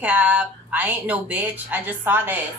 cab. I ain't no bitch. I just saw this.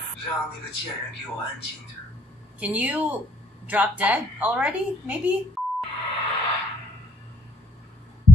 Can you drop dead already? Maybe?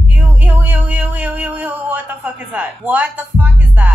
Ew, ew, ew, ew, ew, ew, ew. What the fuck is that? What the fuck is that?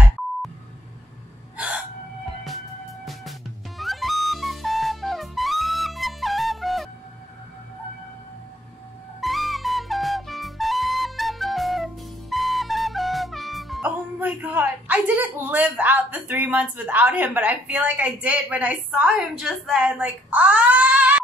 the three months without him, but I feel like I did when I saw him just then. Like, ah!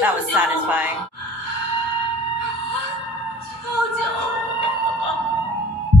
That was satisfying.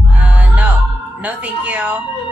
Uh, no. No, thank you.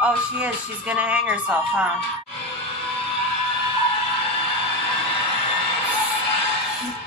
Oh, she is. She's gonna hang herself, huh?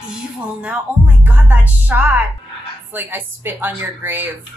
evil now. Oh my god, that shot! It's like I spit on your grave.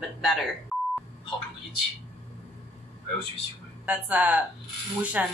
But better. That's a uh, Wuxian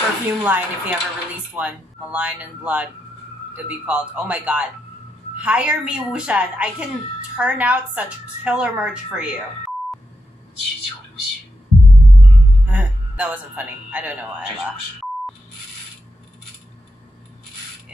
perfume line if he ever released one. A line in blood. It'd be called. Oh my god. Hire me, Wuxian. I can turn out such killer merch for you. that wasn't funny. I don't know why I laughed.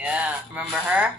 是 Yeah, remember her?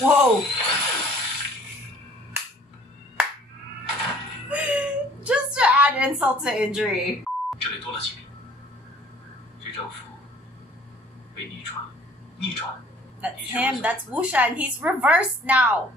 Whoa! Just to add insult to injury. 这里多了几名，这政府被逆转，逆转。 That's him. That's Wushan. He's reversed now.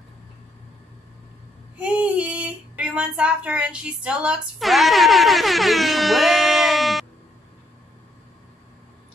Hey, three months after, and she still looks fresh. We win.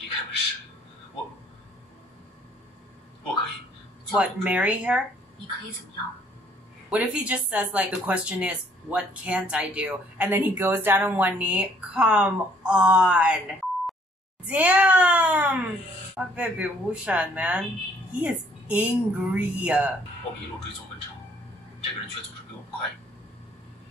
离开门市， What, marry her? What if he just says, like, the question is, what can't I do? And then he goes down on one knee? Come on. Damn! My baby Wuxian, man. He is angry. 我们一路追踪文成，这个人却总是比我们快。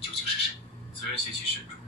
究竟是谁？此人邪气深重，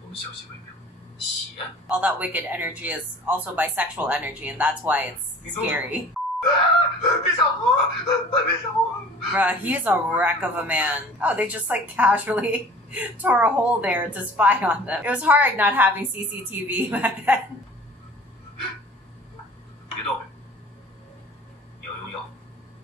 我们小心为妙。邪。All that wicked energy is also bisexual energy, and that's why it's scary. Bruh, he's a wreck of a man. Oh, they just like casually tore a hole there to spy on them. It was hard not having CCTV back then.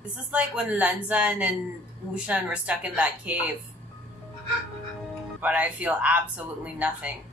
This is like when Lan Zhan and Wuxian were stuck in that cave. But I feel absolutely nothing.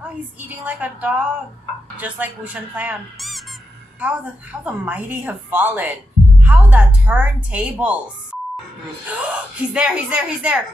Oh, he's eating like a dog. Just like Wuxian planned. How the how the mighty have fallen. How the turntables. he's there, he's there, he's there.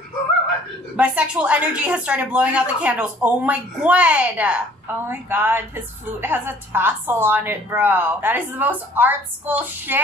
Bisexual energy has started blowing out the candles. Oh my god. Oh my god, his flute has a tassel on it, bro. That is the most art school shit.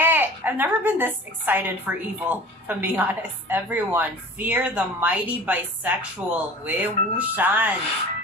I've never been this excited for evil, I'm being honest. Everyone, fear the mighty bisexual Wei Wuxian. Hell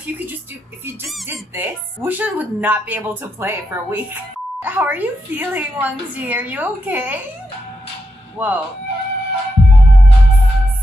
if you could just do, if you just did this, Wuxian would not be able to play for a week. How are you feeling, Wang Ji? Are you okay? Whoa.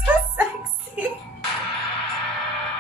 So sexy.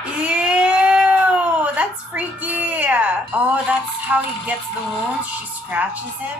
Ew, that's freaky. Oh, that's how he gets the wounds. She scratches him.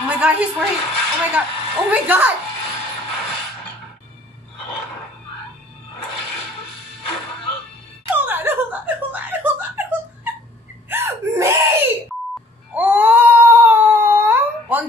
Oh my god, he's wearing. Oh my god. Oh my god.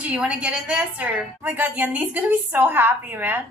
You want to get in this? Or, oh my god, Yandi's going to be so happy, man.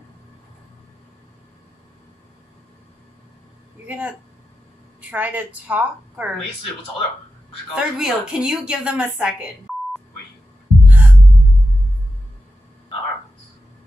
You're going to try to talk or? Third wheel, can you give them a second?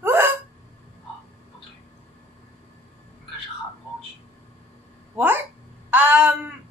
what? Um,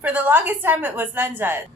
for the longest time it was Lenza.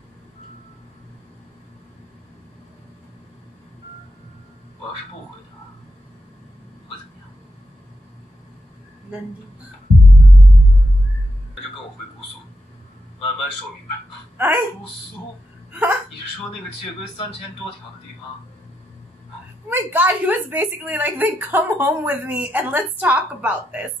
Oh my god, he was basically like, then come home with me and let's talk about this.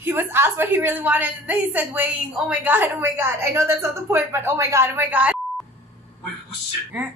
He was asked what he really wanted, and then he said Wei Ying. Oh my god, oh my god. I know that's not the point, but oh my god, oh my god.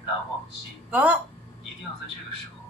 难忘兮，一定要在这个时候。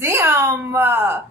Damn. uh,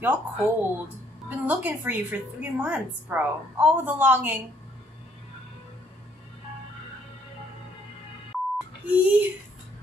Y'all cold. Been looking for you for three months, bro. Oh, the longing.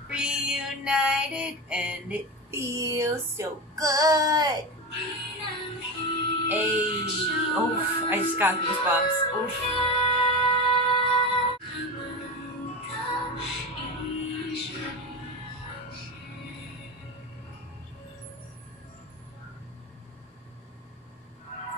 Reunited and it feels so good. Hey, oof, I just got goosebumps. Oof.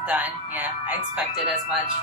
Done. Yeah, I expected as much.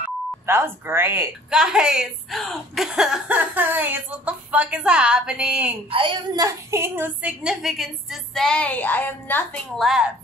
That was great. Guys, guys, what the fuck is happening? I have nothing of significance to say. I have nothing left.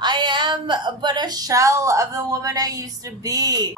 I am but a shell of the woman I used to be.